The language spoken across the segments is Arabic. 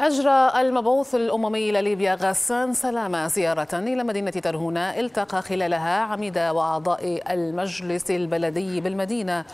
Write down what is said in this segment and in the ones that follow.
أجرى المبعوث الأممي لليبيا غسان سلامة زيارة إلى مدينة ترهونة التقى خلالها عميد وأعضاء المجلس البلدي بالمدينة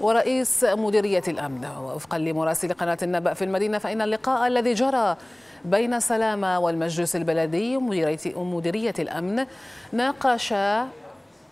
ورئيس مديرية الأمن. ووفقا لمراسل قناة النبأ في المدينة فإن اللقاء الذي جرى بين سلامة والمجلس البلدي ومديرية الأمن ناقش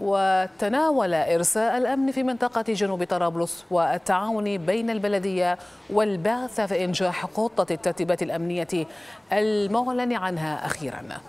وتناول إرساء الأمن في منطقة جنوب طرابلس والتعاون بين البلدية والبعث في إنجاح خطة الترتيبات الأمنية المعلن عنها أخيراً.